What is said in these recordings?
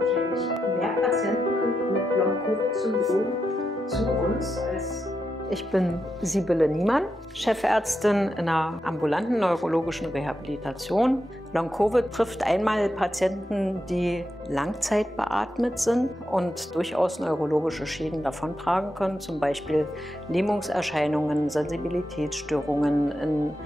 wahrscheinlich mehr Patienten mit Long-Covid-Syndrom zu uns als ich bin Sibylle Niemann, Chefärztin in einer ambulanten neurologischen Rehabilitation. Long-Covid trifft einmal Patienten, die langzeitbeatmet sind und durchaus neurologische Schäden davontragen können, zum Beispiel Lähmungserscheinungen, Sensibilitätsstörungen in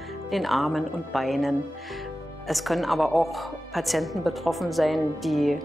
den Armen und Beinen. Es können aber auch Patienten betroffen sein, die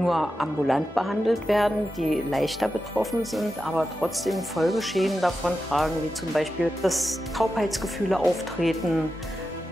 nur ambulant behandelt werden, die leichter betroffen sind, aber trotzdem Folgeschäden davon tragen, wie zum Beispiel, dass Taubheitsgefühle auftreten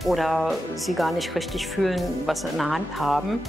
oder sie gar nicht richtig fühlen, was sie in der Hand haben.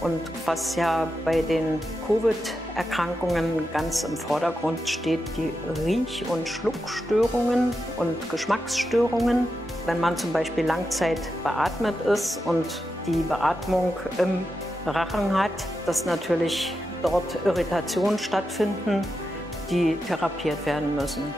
Und was ja bei den Covid-Erkrankungen ganz im Vordergrund steht, die Riech- und Schluckstörungen und Geschmacksstörungen. Wenn man zum Beispiel Langzeit beatmet ist und die Beatmung im Rachen hat, dass natürlich dort Irritationen stattfinden, die therapiert werden müssen.